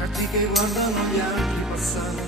gatti che guardano gli altri passare,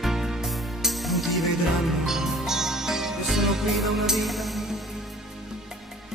non ti vedranno, io sono qui da una vita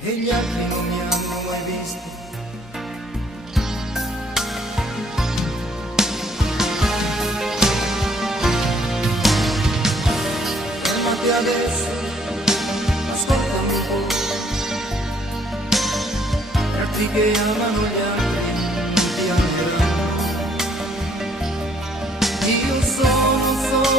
e gli altri non mi hanno mai visto. Fermati adesso, ascoltami un po'. Gli che amano gli altri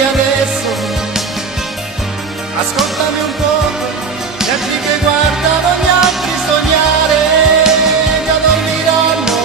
Fermati adesso, ascoltami un po'. Gli altri che guardano gli altri sognare già dormiranno.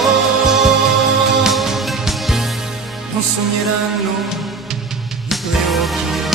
Non sogneranno i tuoi occhi.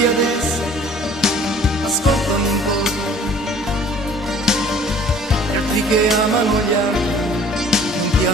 Fermati adesso, ascoltami un po'. Gli altri che amano gli altri non ti.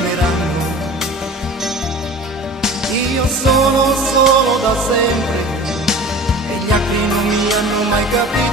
Io sono solo da sempre e gli altri non mi hanno mai capito,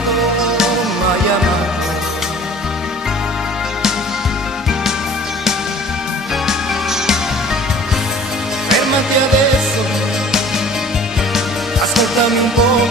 ascoltami un po',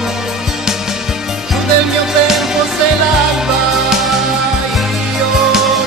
tu del mio tempo sei l'alba, io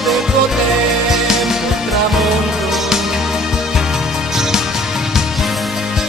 del tuo tempo il tramonto.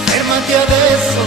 Fermati adesso,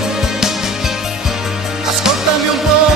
ascoltami un po',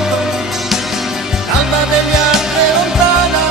l'alba degli altri è lontana.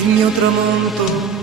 Il mio tramonto